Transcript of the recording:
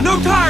No, time!